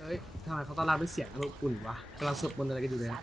เอ้ยทำไมเขาต้อนรับด้วยเสียงอบอุ่นวะกำลังสวดมนต์อะไรกันอยู่เลยฮะ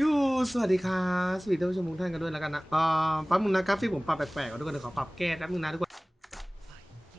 ยูสวัสดีครับสวัสดีท่านผู้ชมทุกท่านกันด้วยแล้วกันนะอ่าแปั๊บนึงนะกราฟิกผมปรับแปลกๆก่อนทุกคนเดี๋ยวขอปรับแก้แป๊บนึงนะทุกคน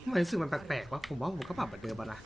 ทำไมรู้สึกมันแปลกๆวะผมว่าผมก็ปรับเหมือนเดิมอะนะ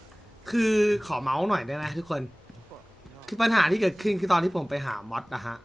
คือขอเมาส์หน่อยได้ไหมทุกคน คือปัญหาที่เกิดขึ้นคือตอนที่ผมไปหามอดนะฮะ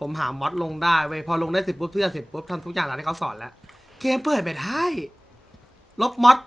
ผมหามอดลงได้เว้ยพอลงได้เสร็จปุ๊บเพื่อนเสร็จปุ๊บทำทุกอย่างตามที่เขาสอนแล้ว เกมเปิดไม่ได้ลบมอด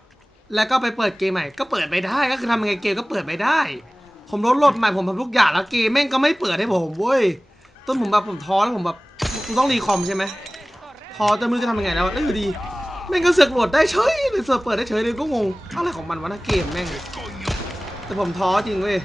แล้วก็ไปเปิดเกมใหม่ก็เปิดไม่ได้ก็คือทำยังไงเกมก็เปิดไม่ได้ ผมลดโหลดใหม่ผมทำทุกอย่างแล้วเกมแม่งก็ไม่เปิดให้ผมเว้ยต้นผมแบบผมท้อแล้วผมแบบกูต้องรีคอมใช่ไหมพอจะมือจะทำยังไงแล้วแล้วอยู่ดีแม่งก็เสือกโหลดได้เฉยเลยเสือกเปิดได้เฉยเลยก็งงอะไรของมันวะนะเกมแม่งแต่ผมท้อจริงเว้ย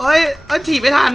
เอ้ยเอ้ยถีบไม่ทัน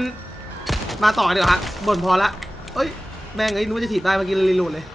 มาต่อเดี๋ยวาฮะบ่นพอละเอ้ยแม่งเอ้ยนึกว่าจะถีบได้เมื่อกี้เลยรีโหลดเลย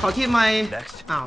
ขอคีบไหม Next. อ้าว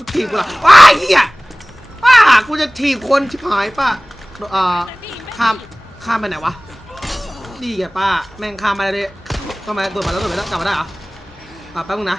กูถีบกูละว้ายเฮียป้ากูจะถีบคนชิบหายป้าเอ่อข้ามข้ามไปไหนวะนี่แกป้าแม่งข้ามไปเลยทำไมตัวมาแล้วตัวไปแล้วกลับมาได้เหรออะแป๊บนึงนะ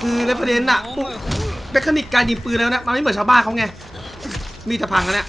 คือเรฟเฟรนซ์อะปุ๊บเมคานิกการยิงปืนแล้วเนะมันไม่เหมือนชาวบ้านเขาไงมีแต่พังกันเนี่ย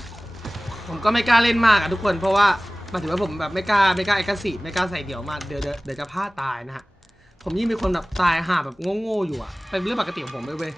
ผมก็ไม่กล้าเล่นมากอะทุกคนเพราะว่ามายถึงว่าผมแบบไม่กล้าไม่กล้าเอกสีไม่กล้าใส่เดี่ยวมากเดี๋ยวเดี๋ยวเดี๋ยวจะพลาดตายนะฮะผมยิ่งเป็นคนแบบตายห่าแบบโง่ๆอยู่อะเป็นเรื่องปกติของผมเลยเว้ย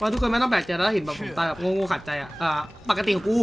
ว่าทุกคนไม่ต้องแปลกใจแล้วเห็นแบบผมตายแบบโง่ๆขัดใจอะอ่าปกติของกู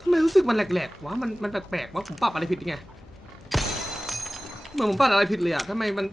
ทำไมรู้สึกมันแหลกๆวะมันมันแปลกๆวะผมปรับอะไรผิดไงเหมือนผมปรับอะไรผิดเลยอะทำไมมัน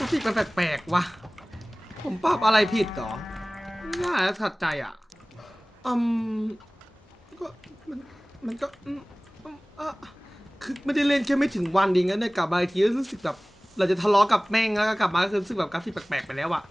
รู้สึกมันแปลกๆวะผมปรับอะไรผิดเหรอไม่น่าจะขัดใจอะอืมก็มันมันก็อืมอืมอะคือไม่ได้เล่นแค่ไม่ถึงวันเองนะเนี่ยกลับมาอีกทีแล้วรู้สึกแบบเราจะทะเลาะกับแม่งแล้วก็กลับมาก็คือรู้สึกแบบกราฟิกแปลกๆไปแล้วอะ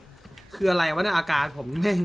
คืออะไรวะเนี่ยอาการผมแม่ง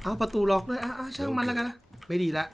เอาประตูล็อกด้วยอะอะช่างมันแล้วกันนะไม่ดีละ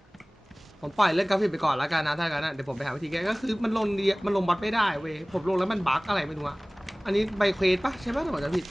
ผมปล่อยเรื่องกราฟิกไปก่อนแล้วกันนะถ้ากันนะเดี๋ยวผมไปหาวิธีแก้ก็คือมันลงเดียมันลงบอทไม่ได้เว้ยผมลงแล้วมันบั๊กอะไรไม่รู้อะอันนี้ใบเควสปะใช่ปะถ้าผมจะผิด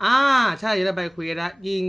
อ่าใช่ได้ใบเควสละยิง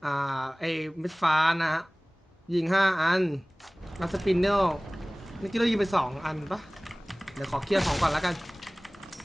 อ่าไอ้เม็ดฟ้านะฮะยิงห้าอันมาสปินเนลเมื่อกี้เรายิงไปสองอันปะเดี๋ยวขอเคลียร์ของก่อนแล้วกัน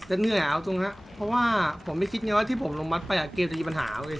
จะเหนื่อยเอาตรงฮะ เพราะว่าผมไม่คิดไงว่าที่ผมลงมัดไปอะเกมจะมีปัญหาเว้ย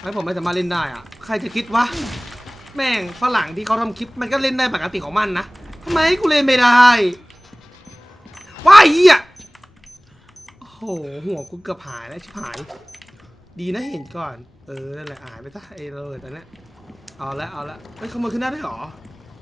ให้ผมไม่สามารถเล่นได้อะใครจะคิดวะแม่งฝรั่งที่เขาทำคลิปมันก็เล่นได้ปกติของมันนะทำไมกูเล่นไม่ได้ว้ายเหี้ยโอ้โหหัวกูเกือบหายแล้วชิบหาย ดีนะเห็นก่อน เออนั่นแหละหายไปซะไอ้เลยแต่เนี้ยเอาละเอาละเฮ้ยขโมยขึ้นได้ด้วยหรอ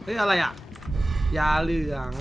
เฮ้ยอะไรอะยาเหลือง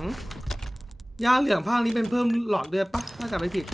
ยาเหลืองภาคนี้เป็นเพิ่มหลอดเลือดปะถ้าจำไม่ผิด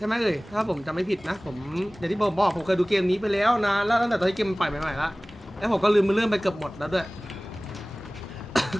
ใช่ไหมเอ่ยถ้าผมจำไม่ผิดนะ ผมอย่างที่ผมบอกผมเคยดูเกมนี้ไปแล้วนะแล้วตั้งแต่ตอนที่เกมมันปล่อยใหม่ๆแล้วแล้วผมก็ลืมมันเรื่องไปเกือบหมดแล้วด้วย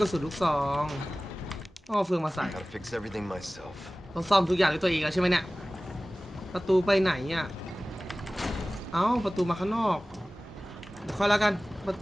ก็สุดลูกซองอ้อเฟืองมาใส่ Gotta fix everything myself. ต้องซ่อมทุกอย่างด้วยตัวเองแล้วใช่ไหมเนี่ยประตูไปไหนอะเอ้าประตูมาข้างนอกเดี๋ยวค่อยแล้วกัน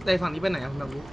ในฝั่งนี้ไปไหนอะผมอยากรู้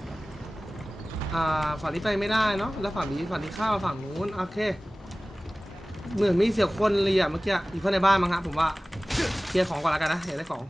อ่าฝั่งนี้ไปไม่ได้เนาะแล้วฝั่งนี้ฝั่งนี้ข้ามมาฝั่งนู้นโอเค เหมือนมีเสียคนเลยอะเมื่อกี้อยู่ข้างในบ้านมั้งครับผมว่าเคลียร์ของก่อนแล้วกันนะเดี๋ยวได้ของ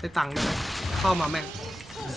ได้ตังค์ด้วยนะเข้ามาแม่ง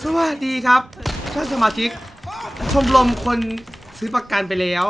สวัสดีครับท่านสมาชิก ชมรมคนซื้อประกันไปแล้ว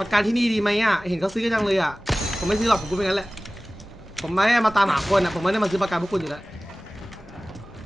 ประกันที่นี่ดีไหมอะเห็นเขาซื้อกันจังเลยอะผมไม่ซื้อหรอกผมพูดไปงั้นแหละผมไม่ได้มาตามหาคนอะผมไม่ได้มาซื้อประกันพวกคุณอยู่แล้ว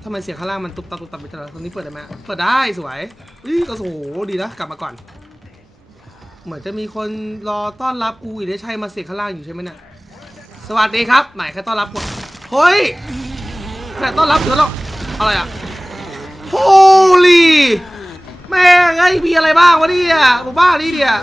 ทำไมเสียงข้างล่างมันตุ๊บตับตุ๊บตับไปตลอดตรงนี้เปิดได้ไหมเปิดได้สวยอุ้ยก็โหดีนะกลับมาก่อน เหมือนจะมีคนรอต้อนรับกูอีกได้ใช่มาเสียข้างล่างอยู่ใช่ไหมเนี่ยสวัสดีครับหมายแค่ต้อนรับผมเฮ้ยแค่ต้อนรับเดี๋ยวเราอะไรอะโฮลี่แม่งไอ้มีอะไรบ้างวะเนี่ยบ้านี่เนี่ย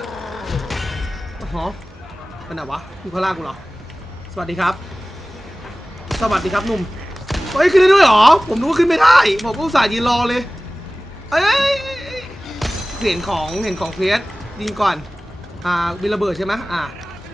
อ๋อเป็นไหนวะอยู่ข้างล่างกูเหรอ สวัสดีครับ สวัสดีครับหนุ่มเฮ้ยขึ้นได้ด้วยเหรอ ผมนึกว่าขึ้นไม่ได้ ผมอุตส่าห์ยืนรอเลย เอ้ยเห็นของเห็นของเพสยิงก่อน อ่ามีระเบิดใช่ไหมอ่า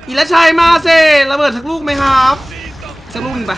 อีละชัยมาเซระเบิดสักลูกไหมครับสักลูกหนึงไป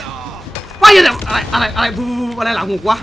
ว่าอย่าเดี๋ยวอะไรอะไรอะไรพูอะไรหลังหูวะ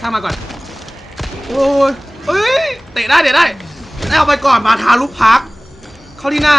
ข้ามาก่อนโอ้ยเอ้ยเตะได้เตะได้ได้เอาไปก่อนมาทาลูกพัก เข้าที่หน้า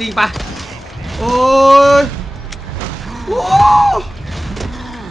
ยิงไปโอ้ยโอ้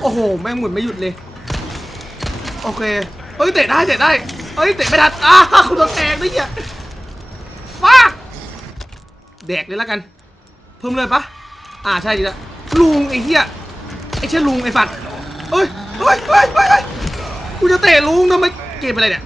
โอ้โหแม่งหมุนไม่หยุดเลยโอเคเฮ้ยเตะได้เตะได้เฮ้ยเตะไม่ทันอ้าคุณโดนแทงด้วยเหี้ย แดกเลยแล้วกัน เพิ่มเลยปะอ่าใช่ดีละลุงไอ้เหี้ยไอ้เช่นลุงไอ้ฝัดเฮ้ยเฮ้ยเฮ้ยเฮ้ยเฮ้ยกูจะเตะลุงทำไมเกมอะไรเนี่ย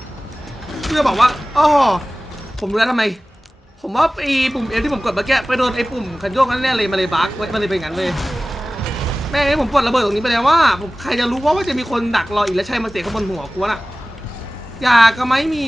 กูจะบอกว่าอ๋อผมรู้แล้วทำไม ผมว่าไอ้ปุ่มเอที่ผมกดเมื่อกี้ไปโดนไอ้ปุ่มคันโยกนั่นแน่เลยมันเลยบั๊กมันเลยเป็นงั้นเลยแม่งให้ผมกดระเบิดตรงนี้ไปแล้วว่าผมใครจะรู้ว่าว่าจะมีคนดักรออีกแล้วใช่มาเสียข้างบนหัวกูน่ะอยากก็ไม่มี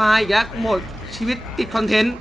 มาอีกแล้วหมดชีวิตติดคอนเทนต์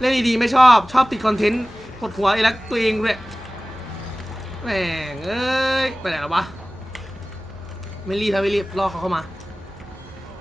เล่นดีๆไม่ชอบชอบติดคอนเทนต์ปวดหัวไอ้แล้วตัวเองด้วยแหม่งเอ้ยไปไหนแล้ววะไม่รีบถ้าไม่รีบรอเขาเข้ามา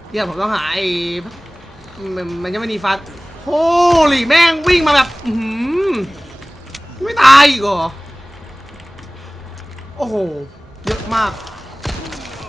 เดี๋ยวผมต้องหาไอ้มันมันยังไม่มีฟัดโอ้หลี่แม่งวิ่งมาแบบอือหือไม่ตายอีกเหรอโอ้โหเยอะมาก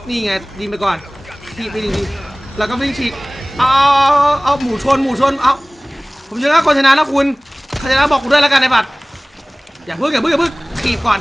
นี่ไงยิงไปก่อนทีไปดีๆแล้วก็วิ่งฉีกเอาเอาหมูชนหมูชนเอา ผมชนะคนชนะนะคุณใครชนะบอกกูด้วยแล้วกันในบัตรอย่าเพิ่งอย่าเพิ่งอย่าเพิ่งถีบก่อน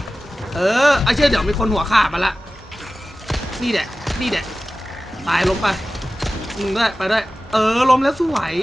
เออไอ้เชื่อเดี๋ยวมีคนหัวขาดมาละนี่แหละนี่แหละตายล้มไปมึงด้วยไปด้วยเออล้มแล้วสวย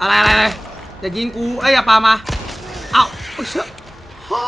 อะไรอะไรอะไรอย่ายิงกูเอ้อย่าปามาเอ้าเอ้ยเชื่อฮ่า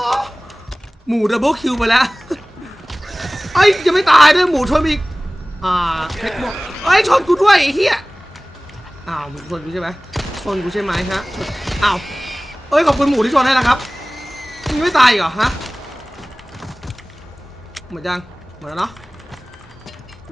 หมูดับเบิลคิวไปแล้วไอ้ยังไม่ตายด้วยหมูชนอีกอ่าเพชรบอกเอ้ชนกูด้วยไอ้เหี้ยอ้าวมึงชนกูใช่ไหม ชนกูใช่ไหมฮะอ้าวเอ้ยขอบคุณหมูที่ชนให้นะครับมึงไม่ตายอีกเหรอฮะหมดยังหมดแล้วเนาะ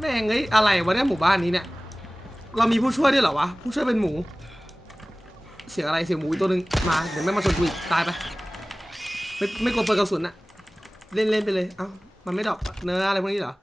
แม่งเอ้ยอะไรวะเนี่ยหมู่บ้านนี้เนี่ย เรามีผู้ช่วยด้วยเหรอวะผู้ช่วยเป็นหมู เสียงอะไรเสียงหมูอีกตัวหนึ่งมาเดี๋ยวแม่มาชนกูอีกตายไปไม่ไม่กลัวเปิดกระสุนอะเล่นเล่นไปเลยเอ้ามันไม่ดอปเนื้ออะไรพวกนี้เหรอ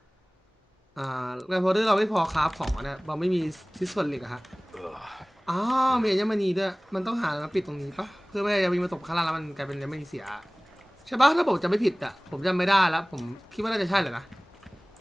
อ่าแกนโพเดอร์เราไม่พอคราฟของอะเนี่ยเราไม่มีซิสส่วนเหล็กอะฮะ อ๋อมีอัญมณีด้วย มันต้องหามาปิดตรงนี้ปะเพื่อไม่ให้ยามีมาตกข้างล่างแล้วมันกลายเป็นอัญมณีเสียใช่ปะถ้าผมจะไม่ผิดอะผมจำไม่ได้แล้ว ผมคิดว่าน่าจะใช่แหละนะ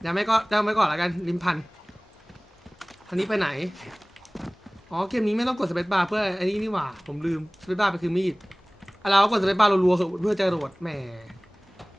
ยังไม่ก็ยังไม่ก่อนล้วกันริมพันทันนี้ไปไหน อ๋อเกมนี้ไม่ต้องกดสเปซบาร์เพื่อไอ้นี่นี่หว่าผมลืมสเปซบาร์ไปคือมีดอะเราก็กดสเปซบาร์รัวๆเพื่อจะโหลดแหม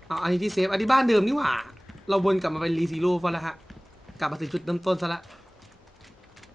เอาอันนี้ที่เซฟอันนี้บ้านเดิมนี่หว่า เราวนกลับมาเป็นรีซีโร่ฟะแล้วฮะกลับมาถึงจุดเริ่มต้นซะละ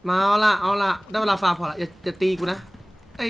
มาเอาละเอาละได้เวลาฟาร์มพอละอย่าอย่าตีกูนะ ไอ้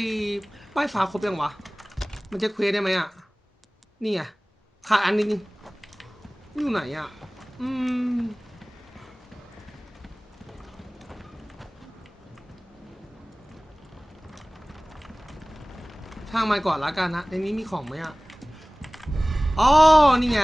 ป้ายฟ้าครบยังวะ มันจะเควสได้ไหมอะ นี่ไงขาดอันนึงอยู่ไหนอะ อืมช่างมันก่อนละกันนะในนี้มีของไหมอะอ๋อนี่ไง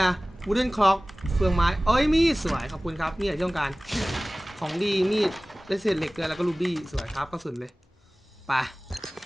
wooden clock เฟืองไม้ เอ้ยมีดสวยขอบคุณครับ นี่แหละที่ต้องการ ของดีมีด ได้เศษเหล็กเลยแล้วก็รูบี้สวยครับกระสุนเลยไป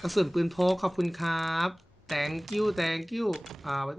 กระสุนปืนพกขอบคุณครับ thank you thank you อ่าไว้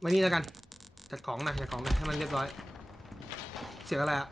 ไว้นี่แล้วกันจัดของหนะจัดของหนะให้มันเรียบร้อย เสียงอะไรอะ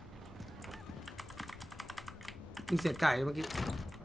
มีเสียงไก่เมื่อกี้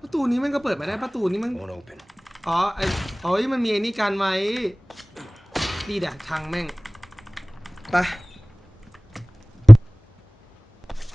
ประตูนี้มันก็เปิดไม่ได้ประตูนี้มัน Won't open. อ๋อไออ๋อมันมีไอ้นี่กันไว้ดีแดกทางแม่งไป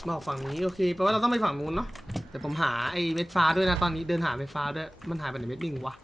มาออกฝั่งนี้โอเคแปลว่าเราต้องไปฝั่งนู้นเนาะแต่ผมหาไอ้เม็ดฟ้าด้วยนะตอนนี้เดินหาเม็ดฟ้าด้วยมันหายไปไหนเม็ดนึงวะ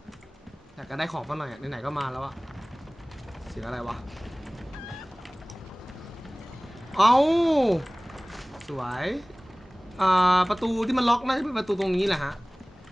อยากจะได้ของมาหน่อยไหนๆก็มาแล้วอะเสียงอะไรวะเอาสวยอ่าประตูที่มันล็อกน่าจะเป็นประตูตรงนี้แหละฮะ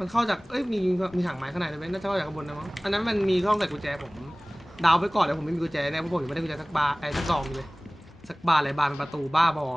มันเข้าจากเอ้ยมีมีถังไม้ข้างในด้วยน่าจะเข้าจากข้างบนนะมั้งอันนั้นมันมีช่องใส่กุญแจผมดาวไปก่อนเลยผมไม่มีกุญแจแน่เพราะผมยังไม่ได้กุญแจสักบาไอ้สักดอกเลยสักบาอะไรบานเป็นประตูบ้าบอ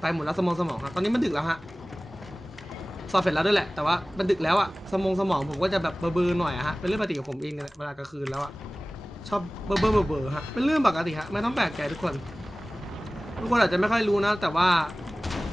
ไปหมดแล้วสมองสมองครับตอนนี้มันดึกแล้วฮะสอบเสร็จแล้วด้วยแหละแต่ว่ามันดึกแล้วอะสมองสมองผมก็จะแบบเบลอหน่อยอะฮะเป็นเรื่องปกติของผมเองเนี่ยเวลากลางคืนแล้วอะชอบเบลอๆเบลอฮะเป็นเรื่องปกติฮะไม่ต้องแปลกใจทุกคน ทุกคนอาจจะไม่ค่อยรู้นะ แต่ว่า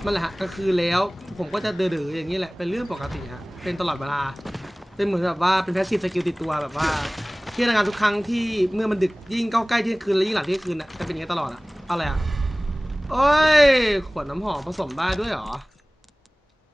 มันแหละฮะก็คือแล้ว ผมก็จะเดือดๆอย่างนี้แหละเป็นเรื่องปกติฮะเป็นตลอดเวลา เป็นเหมือนแบบว่าเป็นแพสซีฟสกิลติดตัวแบบว่าที่ทำงานทุกครั้งที่เมื่อมันดึกยิ่งเข้าใกล้เที่ยงคืนและยิ่งหลังเที่ยงคืนอะจะเป็นอย่างนี้ตลอดอะอะไรอะ เอ้ย ขวดน้ำหอมผสมได้ด้วยเหรอ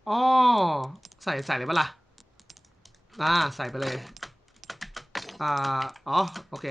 อ๋อใส่ใส่เลยปะล่ะ อ่า ใส่ไปเลย อ่า อ๋อ โอเค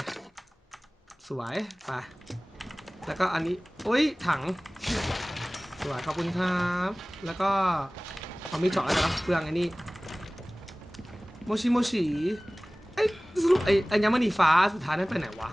สวย ไป แล้วก็อันนี้โอ้ย ถัง สวย ขอบคุณครับ แล้วก็เอามีดเจาะแล้วกันนะเปลืองไอ้นี่โมชิโมชิไอ้สรุปไอ้ไอ้ยามณีฟ้าสุดท้ายนั้นไปไหนวะ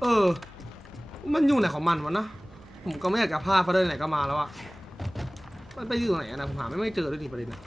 เออ มันอยู่ไหนของมันวะนะ ผมก็ไม่อยากจะพลาดเพราะเดินไหนก็มาแล้วอะมันไปอยู่ไหนอะนะผมหาไม่ไม่เจอด้วยดิประเด็นอะ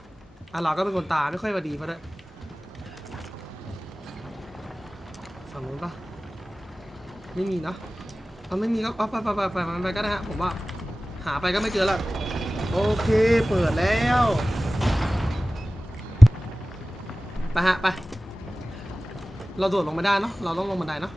อะเราก็เป็นคนตาไม่ค่อยมาดีเพราะด้วยฝั่งนู้นปะไม่มีเนอะเอาไม่มีก็ไปไปไปไปไปไปก็ได้ฮะผมว่าหาไปก็ไม่เจอแล้วโอเคเปิดแล้วไปฮะไปเราโดดลงไม่ได้เนาะเราต้องลงบันไดเนาะ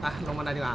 ไปลงบันไดดีกว่า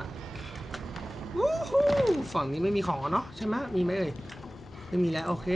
วู้ฮู้ฝั่งนี้ไม่มีของเนาะใช่ไหมมีไหมเอ่ยไม่มีแล้วโอเค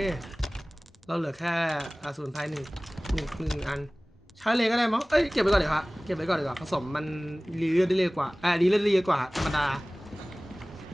เราเหลือแค่อาสูนไพรหนึ่งหนึ่งหนึ่งอันใช้เลยก็ได้มั้งเอ้ยเก็บไว้ก่อนเดี๋ยวครับเก็บไว้ก่อนเดีกว่าผสมมันรีเลือดได้เร็วกว่าอ่ารีเลือดได้เร็วกว่าธรรมดา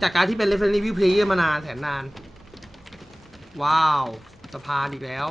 จากการที่เป็น reference review player มานานแสนนาน ว้าวสะพานอีกแล้ว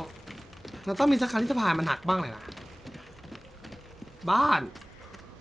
เราต้องมีสักครั้งที่สะพานมันหักบ้างเลยนะบ้าน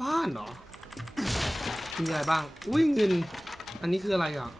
บ้านเหรอมีอะไรบ้าง อุ้ยเงิน อันนี้คืออะไรอะ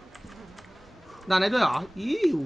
ด่านได้ด้วยเหรออิว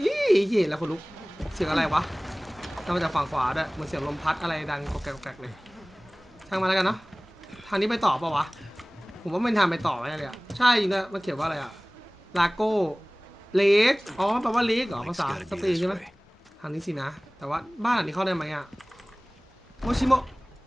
อีเหี้ยแล้วคนลุก เสียงอะไรวะทำมาจากฝั่งขวาด้วย เหมือนเสียงลมพัดอะไรดังกอกแกกกอกแกกเลย ช่างมาแล้วกันเนาะ ทางนี้ไปต่อเปล่าวะ ผมว่าไม่ทางไปต่อไม่ได้เลยอะใช่จริงนะมันเขียนว่าอะไรอะลาโก้เลกอ๋อ แปลว่าเลกเหรอ ภา It's ษา gotta ส be เปน this ใช่ไหม way. ทางนี้สินะ แต่ว่าบ้านหลังนี้เข้าได้ไหมอะโมชิโม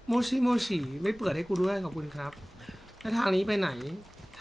โมชิโมชิ ไม่เปิดให้กูด้วยขอบคุณครับ แล้วทางนี้ไปไหน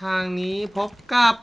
ทางนี้พบกับ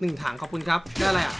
หนึ่งถังขอบคุณครับ ได้อะไรอะ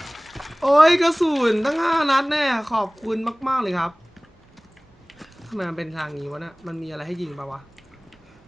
โอ้ยกระสุนตั้งห้านัดแน่ ขอบคุณมากๆเลยครับทำไมมันเป็นทางนี้วะเนะมันมีอะไรให้ยิงปะวะ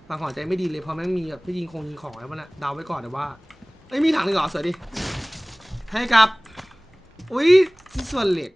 บางขอใจไม่ดีเลยเพราะแม่งมีแบบที่ยิงคงยิงของแล้วมันอะเดาวไว้ก่อนแต่ว่าเอ้มีถังหนึ่งเหรอสวยดิให้กับ อุ้ยส่วนเหล็ก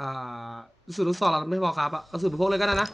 อ่าสูตรลูกซองเราไม่พอครับอะเอาสูตรปืนพกเลยก็ได้นะ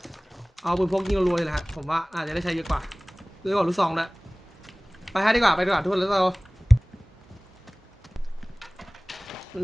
เอาปืนพกยิงรัวเลยนะฮะผมว่าอาจจะได้ใช้เยอะกว่าเยอะกว่าลูกซองด้วย ไปให้ดีกว่าไปดีกว่าทุกคนแล้วเรา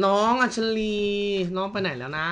น้องอัญชลีน้องไปไหนแล้วนะ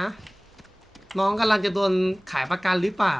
น้องกำลังจะโดนขายประกันหรือเปล่า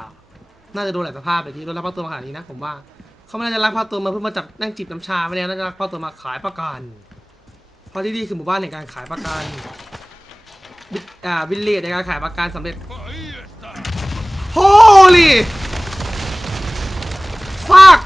น่าจะโดนหลายสภาพเลยที่โดนรับพาตัวมาขนาดนี้นะผมว่าเขาไม่น่าจะรับพาตัวมาเพื่อมาจับนั่งจิบน้ำชาไม่ได้น่าจะรับพาตัวมาขายประกันเพราะที่นี่คือหมู่บ้านแห่งการขายประกันอ่าวิลเลจในการขายประกันสำเร็จโฮลี่ฟาก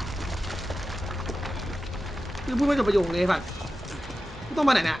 คือพูดไม่จบประโยคเลยผัดต้องมาไหนเนี่ย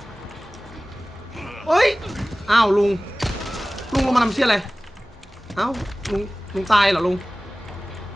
เฮ้ย อ้าวลุง ลุงลงมาทำเชี่ยอะไร เอ้าลุงลุงตายเหรอลุง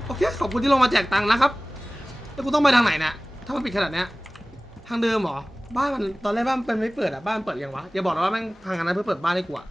โอเคขอบคุณที่ลงมาแจกตังค์นะครับ แล้วกูต้องไปทางไหนเนี่ยถ้ามันปิดขนาดเนี้ย ทางเดิมเหรอ บ้านมันตอนแรกบ้านมันไม่เปิดอะ บ้านเปิดยังวะ อย่าบอกนะว่าแม่งพังกันนั้นเพื่อเปิดบ้านให้กูอะ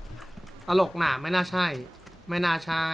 ตลกหนาไม่น่าใช่ ไม่น่าใช่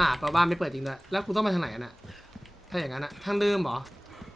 อ่าแปลว่าบ้านไม่เปิดจริงด้วยแล้วกูต้องไปทางไหนอะถ้าอย่างนั้นอะทางเดิมเหรอ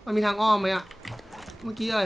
มันมีทางอ้อมไหมอะเมื่อกี้อะไร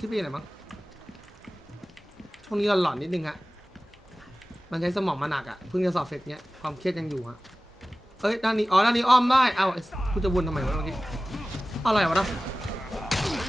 คิดไปยังไงมั้งช่วงนี้หลอนๆนิดนึงอะมันใช้สมองมาหนักอะเพิ่งจะสอบเสร็จเนี้ยความเครียดยังอยู่ฮะเอ้ยด้านนี้อ๋อด้านนี้อ้อมได้เอาไอ้กูจะวนทำไมวะเมื่อกี้อะไรวะนะ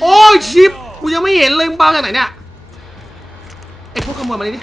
โอ้ยชิปกูยังไม่เห็นเลยมึงปาจากไหนเนี่ยไอ้พวกขโมยมานี่ดิ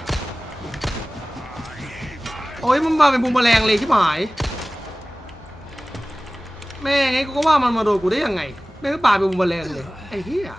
โอ้ยมันมาเป็นบูมแมลงเลยที่หมายแม่ไงกูก็ว่ามันมาโดนกูได้ยังไง แม่งก็ปาเป็นบูมแมลงเลยไอ้เหี้ย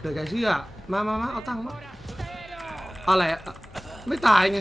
เดี๋ยวจเชื่อมามามาเอาตังค์มาอะไรอะไม่ตายไง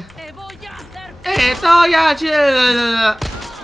เอ๋ต่อยาเชื่อ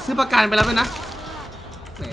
ซื้อประกันไปแล้วเป็นะแหม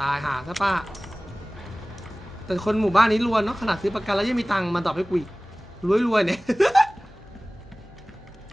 ตายหาซะป้า แต่คนหมู่บ้านนี้รวยเนาะขนาดซื้อประกันแล้วยังมีตังค์มาตอบให้กูอีกรวยรวยๆเนี่ย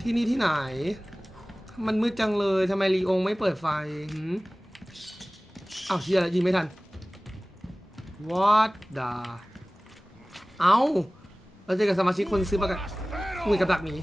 ที่นี่ที่ไหน มันมืดจังเลยทำไมรีองไม่เปิดไฟอ้าวเชียแล้วยิงไม่ทัน what the เอ้าเราเจอกับสมาชิกคนซื้อประกันมือกับดักหนี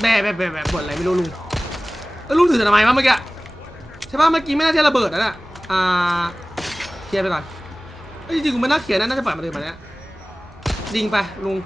แบะแบะแบะแบะบ่นอะไรไม่รู้ลุงแล้วลุงถือทำไมวะเมื่อกี้ใช่ป่ะเมื่อกี้ไม่น่าใช่ระเบิดนะน่ะอ่าเคลียร์ไปก่อนเอ้ยจริงๆกูไม่น่าเขียนนะน่าจะปล่อยมาเลยมาเนี้ยยิงไปลุง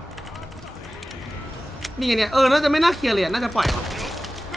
นี่ไงเนี่ยเออน่าจะไม่น่าเคลียร์เลยน่าจะปล่อยวะ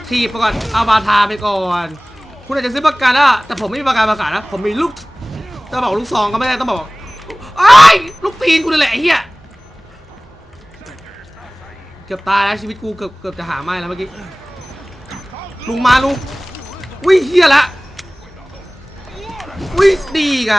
ทีบไปก่อนเอาบาทาไปก่อน คุณอาจจะซื้อประกันแล้วแต่ผมไม่มีประกันประกาศนะผมมีลูก จะบอกลูกซองก็ไม่ได้ต้องบอกไอ้ลูกตีนกูเลยแหละไอ้เหี้ยเกือบตายแล้วชีวิตกูเกือบเกือบจะหาไม่แล้วเมื่อกี้ลุงมาลุงวิ่งเฮียละวิ่งดีไง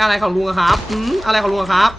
อะไรของลุงครับอืมอะไรของลุงครับ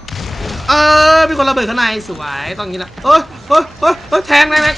เออมีคนระเบิดข้างในสวยต้องงนี้ละเอ้ยเฮ้ยเฮ้ยเฮ้ยแทงได้ไหม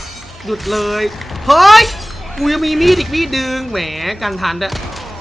หยุดเลยเฮ้ยกูยังมีมีดอีกมีดดึงแหมกันทันด้วย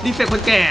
ดีเฟกคนแก่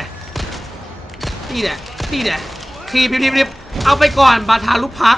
นี่แหละนี่แหละทีพิบพิบพิบเอาไปก่อนบาทาลูกพัก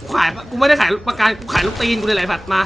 กูขายกูไม่ได้ขายประกันกูขายลูกตีนกูเลยไหลผัดมา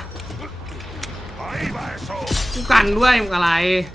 กูกันด้วยมึงอะไร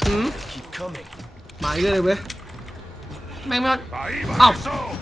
หืมมาเรื่อยเลยเว้ยแม่งไม่ว่าเอ้า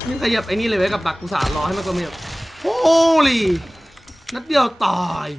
มึงขยับไอ้นี่เลยเว้ยกับดักกูสารรอให้มันกลมแบบโอ้ลีนัดเดียวตาย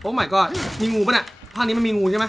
โอ้ my god มีงูปะเนี่ยภาคนี้มันมีงูใช่ไหม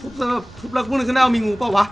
ทุบแล้วทุบแล้วพวกนึงขึ้นได้มีงูปล่าวะ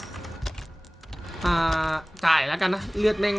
อ่าจ่ายแล้วกันนะ เลือดแม่ง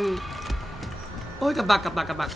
โอ้ยกับดักกับดักกับดัก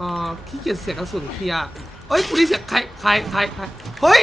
อ่าขี้เกียจเสียกระสุนเคลียร์เอ้ยกูได้เสียใครใครใครใครเฮ้ย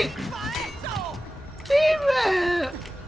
ขี้แม่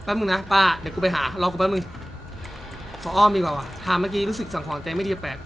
แป๊บมึงนะป้าเดี๋ยวกูไปหารอกูแป๊บมึงขออ้อมดีกว่าว่ะทามเมื่อกี้รู้สึกสังหรณ์ใจไม่ดีแปลก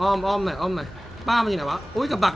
อ้อมอ้อมหน่อยอ้อมหน่อยป้ามันอยู่ไหนวะอุ้ยกับดัก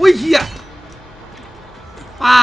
อุ้ยเฮียป้า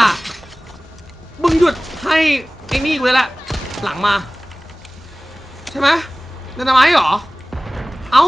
มึงหยุดให้ไอ้นี่กูเลยละหลังมา ใช่ไหมเดินทำไมเหรอ เอา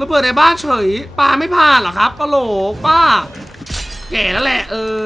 ระเบิดในบ้านเฉยปลาไม่ผ่านเหรอครับปะโหลป้า แก่แล้วแหละเออ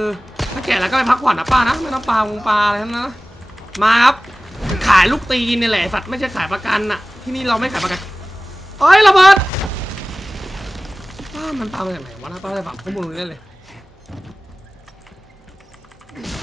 ถ้าแก่แล้วก็ไปพักผ่อนนะป้านะไม่ต้องปลาวงปลาอะไรทั้งนั้นนะมาครับ ขายลูกตีนเนี่ยแหละสัตว์ไม่ใช่ขายประกันน่ะ ที่นี่เราไม่ขายประกันเอ้ยระเบิดป้ามันปลามาจากไหนวะนะป้าได้ฝังข้อมูลนี้เลย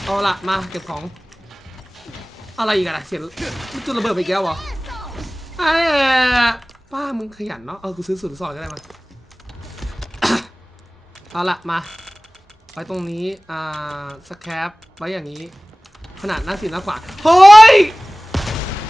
เอาละมาเก็บของ อะไรอีกอะเสียงจุดระเบิดไปอีกแล้วเหรอ ไอ้ป้ามึงขยันเนาะ เออ กูซื้อศูนย์สองก็ได้มา เอาละมา ไว้ตรงนี้ อ่า สแครปไว้อย่างนี้ ขนาดหน้าสินหน้าขวาเฮ้ย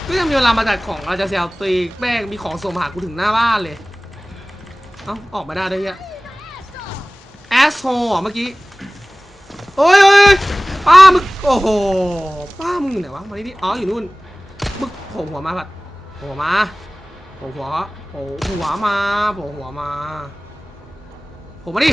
ก็ยังมีเวลามาจัดของเราจะเซลตีแม่งมีของส่งมาหากูถึงหน้าบ้านเลย เอ้า ออกมาได้ด้วยเนี่ยแอสโฮเมื่อกี้โอ้ยโอ้ยป้ามึง โอ้โห ป้ามึงอยู่ไหนวะ มานี่ดิ อ๋อ อยู่นู่น มึงโผล่หัวมาผัด โผล่หัวมาโผล่หัวโผล่หัวมาโผล่หัวมาโผล่มาดิ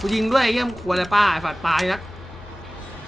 กูยิงด้วยไอ้เยี่ยมครัวเลยป้าไอ้ฝัดปลายนัก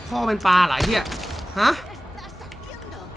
พ่อเป็นปลาหลายเที่ยฮะ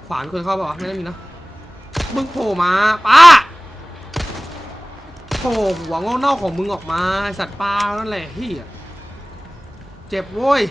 ขวานคนเข้าป่าวะไม่ได้มีนะมึงโผล่มาป้าโผล่หัวงอกนอกของมึงออกมาสัตว์ปลานั่นแหละเฮียเจ็บโว้ย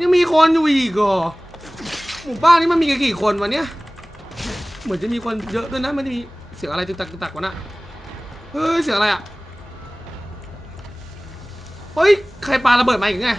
ยังมีคนอยู่อีกเหรอหมู่บ้านนี้มันมีกี่คนวะเนี่ย มือนจะมีคนเยอะด้วยนะไม่ได้มีเสียงอะไรตึกตักตึกตักวะนะเฮ้ยเสียงอะไรอะเฮ้ยใครปาระเบิดมาอีกไง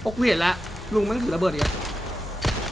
โอ้กูเห็นแล้วลุงมันถือระเบิดอีกแล้ว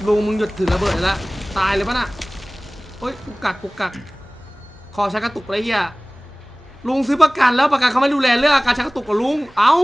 ลุงมึงหยุดถือระเบิดเลยละตายเลยปะน่ะเฮ้ยกุกกักกุกกักคอชักกระตุกอะไรเหี้ยลุงซื้อประกันแล้วประกันเขาไม่ดูแลเรื่องอาการชักกระตุกกับลุง เอา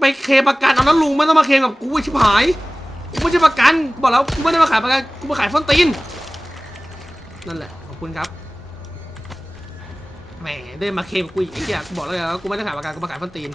ไปเคประกันเอานั้นลุงไม่ต้องมาเคกับกูไอชิบหาย กูไม่ใช่ประกันกูบอกแล้วกูไม่ได้มาขายประกันกูมาขายฟอนตีนนั่นแหละขอบคุณครับแหมได้มาเคมกูอีกไอ้เหี้ยกูบอกแล้วไงว่ากูไม่ได้ขายประกันกูมาขายฟอนตีน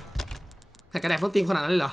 ขายกระแดกฟอนตีนขนาดนั้นเลยเหรอ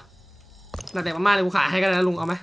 น่าแต่มาม่าเลยกูขายให้กันนะลุงเอาไหม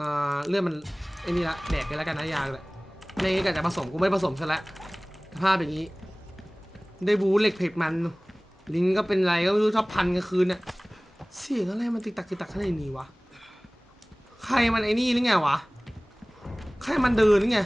อ่าเรื่องมันไอ้นี่ละแดกกันแล้วกันนะยาเลยในนี้ก็จะผสมกูไม่ผสมซะแล้วสภาพอย่างนี้ ได้บูเหล็กเผ็ดมัน ลิงก็เป็นไรก็ไม่รู้ชอบพันกลางคืนเนี่ยเสียงอะไรมันติกตักติกตักข้างในนี้วะ ใครมันไอ้นี่หรือไงวะ ใครมันเดินหรือไง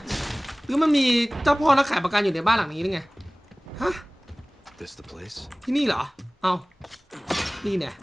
หรือมันมีเจ้าพ่อนักขายประกันอยู่ในบ้านหลังนี้หรือไง ฮะ This the place? ที่นี่เหรอ เอานี่เนี่ย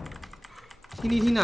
ที่นี่ที่ไหน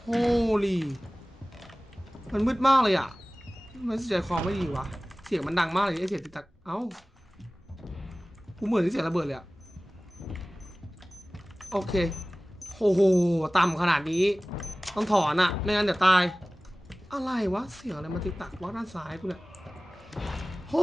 โฮลี่มันมืดมากเลยอะทำไมันใจคอไม่ดีวะ เสียงมันดังมากเลยไอเสียงติดตัก เอ้ากูเหมือนที่เสียงระเบิดเลยอะ โอเค โอ้โห ต่ำขนาดนี้ ต้องถอนอะไม่งั้นเดี๋ยวตาย อะไรวะ เสียงอะไรมาติดตักวะด้านซ้ายกูเนี่ยโห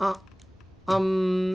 อะอืม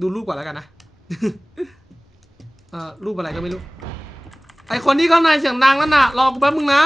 ดูรูปก่อนแล้วกันนะเอ่อรูปอะไรก็ไม่รู้ ไอคนที่ข้างในเสียงดังนั่นน่ะ รอกูแป๊บมึงนะ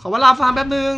ขอเวลาฟาร์มแป๊บนึง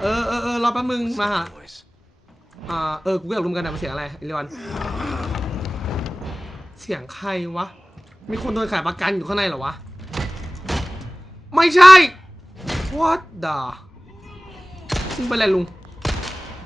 เออเออเออรอแป๊บมึงมาหาอ่าเออ กูก็อยากรู้มกันนะมันเสียงอะไรอิเลวันเสียงใครวะ มีคนโดนขายประกันอยู่ข้างในเหรอวะ ไม่ใช่ what the มึงเป็นอะไรลุง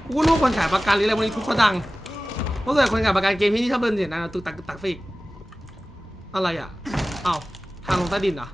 กูรู้คนขายประกันหรืออะไรวันนี้ทุกคนดังเพราะส่วนใหญ่คนขายประกันเกมที่นี่ชอบเดินเสียงดังตึกตักตักฟิกอะไรอะเอ้าทางลงใต้ดินเหรอ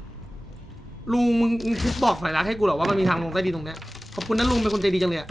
ลุงมึงมึงทุบอกสายรักให้กูเหรอว่ามันมีทางลงใต้ดินตรงเนี้ยขอบคุณนะลุงเป็นคนใจดีจังเลยอะ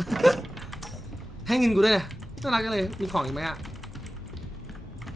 ให้เงินกูด้วยนะน่ารักจังเลยมีของอีกไหมอะ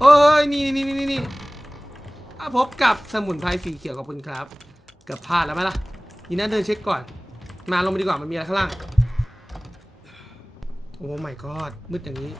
เอ้ยนี่นี่นี่นี่นี่พบกับสมุนไพรสีเขียวขอบคุณครับ เกือบพลาดแล้วไหมล่ะยีน่าเดินเช็คก่อน มาลงไปดีกว่ามันมีอะไรข้างล่าง โอ้ my god มืดอย่างนี้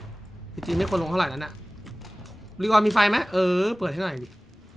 จริงๆไม่ควรลงเท่าไหร่นั้นน่ะรีออนมีไฟไหมเออ เปิดให้หน่อยดิ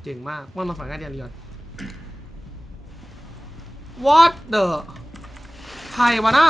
เจ๋งมากว่ามาฝังงานเดียนรีออน what the ใครวะน่ะ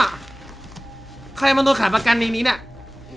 ใครมันโดนขายประกันในนี้เนี่ย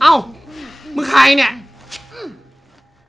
เอ้า มึงใครเนี่ย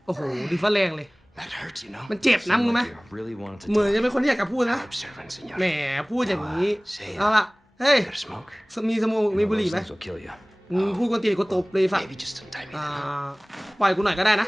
โอ้โหดีฟ้าแรงเลย That hurts, you know. มันเจ็บนะมึงรู้ไหม Like you really wanted to เหมือน talk จะเป็นคนที่อยากจะพูดนะ about servants and you แหมพูดอย่างนี้ Say it. เอาละเฮ้ย Got a smoke? มีสมูมีบุหรี่ไหม Those things will kill you. มึงพูดกวนตีนกูตบเลยฝัก Maybe just untie me. อ่า then, ปล่อยกูหน่อยก็ได้นะ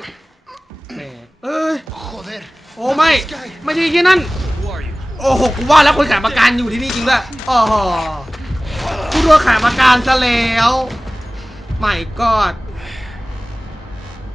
แหมเอ้ย huh? Joder. โอ้ไม่ ไม่ใช่ที่นั่น Who are you? โอ้โหกูว่าแล้วคนขายประกันอยู่ที่นี่จริงด้วยโอ้โหกูโดนขายประกันซะแล้วไม่กอด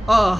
เออ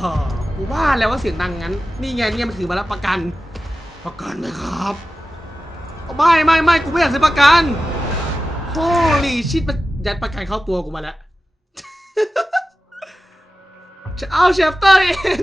กูว่าแล้วว่าเสียงดังงั้น นี่ไงเนี่ยมันถือมาแล้วประกัน ประกันไหมครับไม่ไม่ไม่กูไม่อยากซื้อประกันโอ้ลีชิดมันยัดประกันเข้าตัวกูมาแล้วจะเอาเชฟเตอร์เอง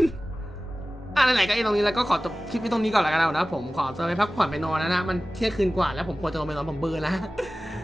อะไหนๆก็ไอ้ตรงนี้แล้วก็ขอจบคลิปไว้ตรงนี้ก่อนแล้วกันนะผมขอจะไปพักผ่อนไปนอนแล้วนะ มันเที่ยงคืนกว่าแล้วผมควรจะลงไปนอนผมเบื่อแล้ว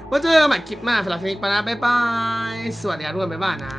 ไว่าเจอกันใหม่คลิปหน้าสำหรับคลิปนี้ไปนะบ๊ายบาย สวัสดีครับทุกคนบ๊ายบายนะ